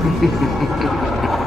フフフフ。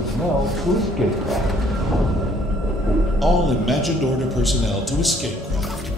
Personnel to escape craft. All imagined order personnel to escape craft.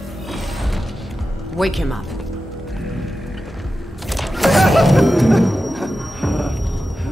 Wake him up.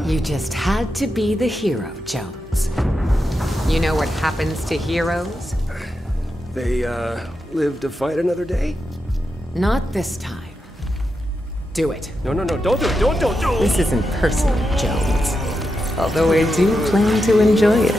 You just had to be the hero, Jones. You know what happens to heroes? They, uh, live to fight another day? Not this time. Do it. No, no, no, don't do it, don't, don't, don't! This isn't personal, Jones. Although I do plan to enjoy it.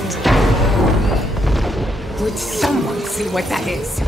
Would someone see what that is?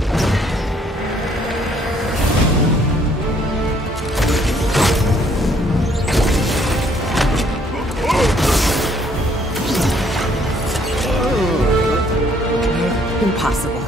Impossible.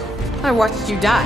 I watched you die.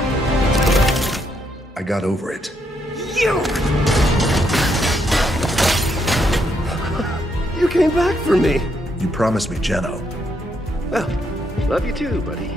I got over it. You! Came back for me! You promised me Jeno. Well, love you too, buddy.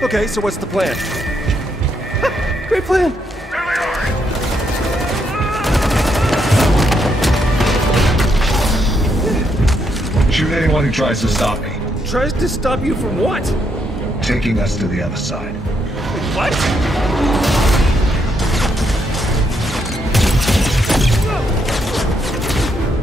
Okay, so what's the plan? Ha, Great plan! There we are! Shoot anyone who tries to stop me. Tries to stop you from what? Taking us to the other side. What?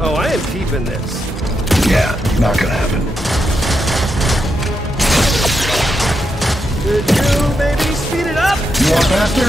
Oh, I am keeping this. Yeah, not gonna happen. Could you maybe speed it up? You want faster?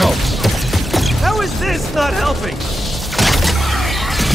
Go. How is this not helping?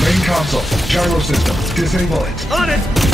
Main console. Gyro system. Disable it. On it!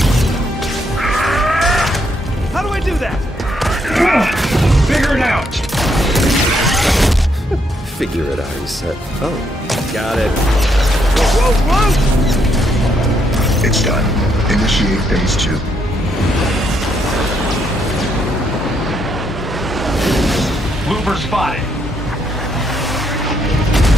Figure it out, he said. Oh, got it. Whoa, whoa, whoa! It's done. Initiate phase two. Looper spotted.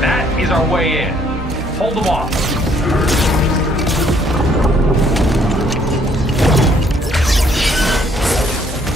That is our way in. Hold them off.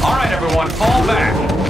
All right, everyone, fall back.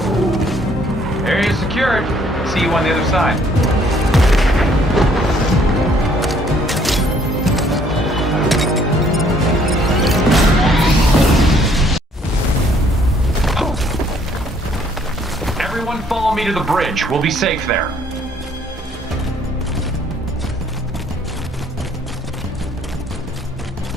Area secured. See you on the other side. Everyone follow me to the bridge. We'll be safe there.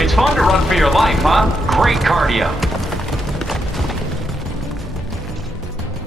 It's fun to run for your life, huh? Great cardio.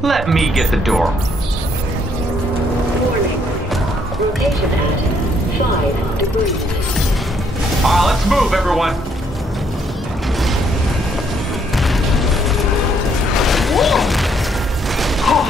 Let me get the door. Warning. Rotation at 5 degrees. Alright, let's move, everyone. Oh,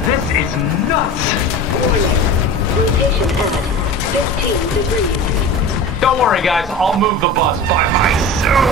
this is nuts. Warning. Rotation at 15 degrees. Don't worry, guys. I'll move the bus by myself.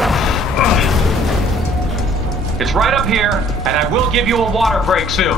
Right up here, and I will give you a water break soon.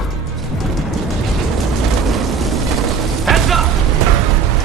Heads up!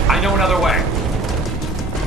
I know another way.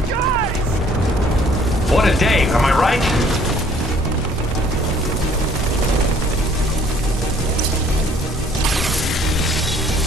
Guys! What a day, am I right?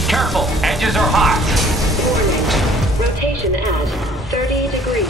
Careful, edges are hot. Warning. Rotation at 30 degrees.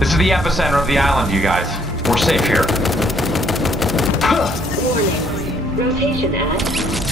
This is the epicenter of the island, you guys. We're safe here. Warning. Rotation at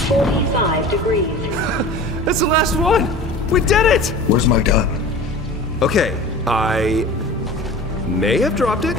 45 degrees. That's the last one! We did it! Where's my gun? Okay, I may have dropped it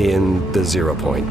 in the zero point.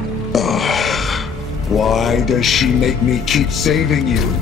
Why does she make me keep saving you?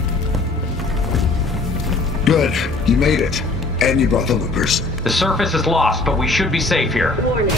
Good, you made it. And you brought the loopers. The surface is lost, but we should be safe here. Warning.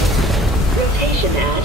Rotation at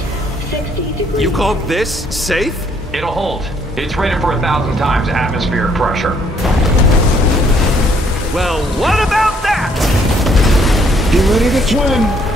60 degrees. You call this safe? It'll hold. It's rated for a thousand times atmospheric pressure. Well, what about that? Get ready to swim.